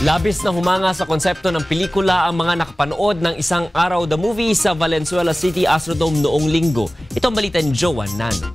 Labis na humanga sa konsepto ng pelikula ang mga nakapanood ng isang araw the movie sa Valenzuela City Astrodome noong linggo. Ito ang balita ni Joan Nano.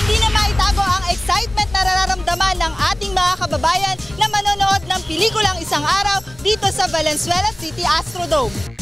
Hindi na maitago ang excitement na nararamdaman ng ating mga kababayan na manonood ng pelikulang isang araw dito sa Valenzuela City Astrodome.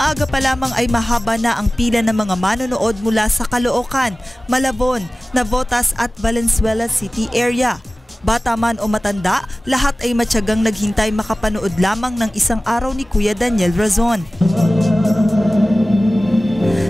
Maaga pa lamang ay mahaba na ang pila ng mga manonood mula sa Caloocan, Malabon, Navotas at Valenzuela City area. Bata man o matanda, lahat ay matyagang naghintay makapanood lamang ng isang araw ni Kuya Daniel Razon.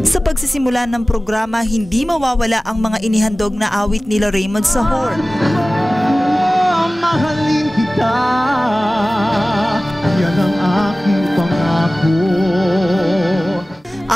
Sa pagsisimula ng programa, hindi mawawala ang mga inihandog na awit nila Raymond Sahor. mahalin kita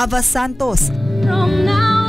Ava Santos, From now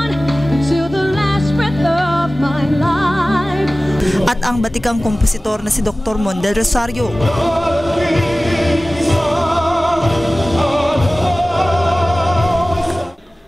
on to the last breath of my life. at ang batikang kompositor na si Dr. Mondel Rosario.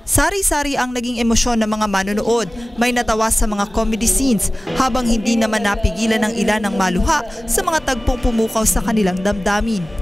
Sari-sari ang naging emosyon ng mga manonood. May natawa sa mga comedy scenes habang hindi naman napigilan ng ilan ng maluha sa mga tagpong pumukaw sa kanilang damdamin.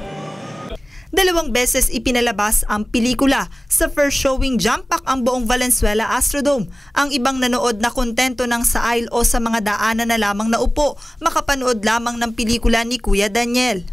Dalawang beses ipinalabas ang pelikula. Sa first showing, jump-pack ang buong Valenzuela Astrodome. Ang ibang nanood na kontento ng sa aisle o sa mga daanan na lamang na upo, makapanood lamang ng pelikula ni Kuya Daniel.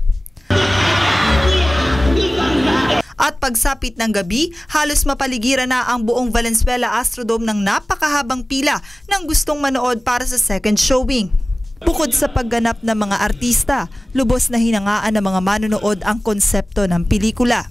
At pagsapit ng gabi, halos mapaligiran na ang buong Valenzuela Astrodome ng napakahabang pila ng gustong manood para sa second showing. Bukod sa pagganap ng mga artista, lubos na hinangaan ng mga manonood ang konsepto ng pelikula.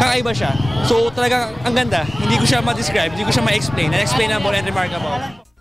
kakaiba siya. So talaga ang ganda. Hindi ko siya ma-describe, hindi ko siya ma-explain. Unexplainable and remarkable.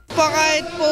po kahit po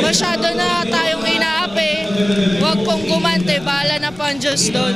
masyado na tayong inaapi, huwag pong gumante, bahala na po ang Diyos doon.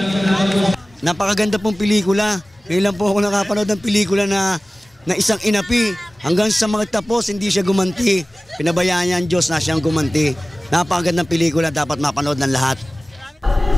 Napakaganda pong pelikula. Ngayon lang po ako nakapanood ng pelikula na na isang inapi. Hanggang sa magtapos, hindi siya gumanti. Pinabayaan niya ang Diyos na siyang gumanti. Napakagandang pelikula, dapat mapanood ng lahat.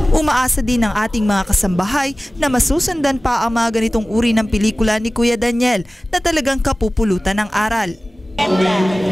Umaasa din ng ating mga kasambahay na masusundan pa ang mga ganitong uri ng pelikula ni Kuya Daniel na talagang kapupulutan ng aral.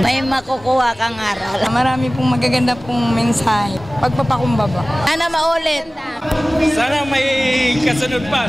May makukuha kang aral. Marami pong magaganda pong mensahe. Pagpapakumbaba. Sana maulit. Sana may kasunod pa.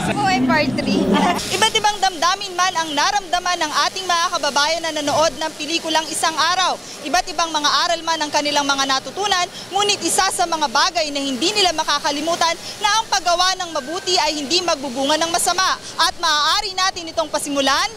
Iba't ibang damdamin man ang naramdaman ng ating mga kababayan na nanood ng pelikulang isang araw. Iba't ibang mga aral man ang kanilang mga natutunan, ngunit isa sa mga bagay na hindi nila makakalimutan na ang paggawa ng mabuti ay hindi magbubunga ng masama. At maaari natin itong pasimulan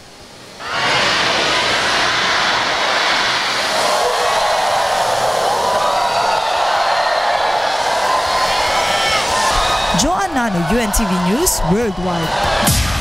Joanna UNTV News Worldwide.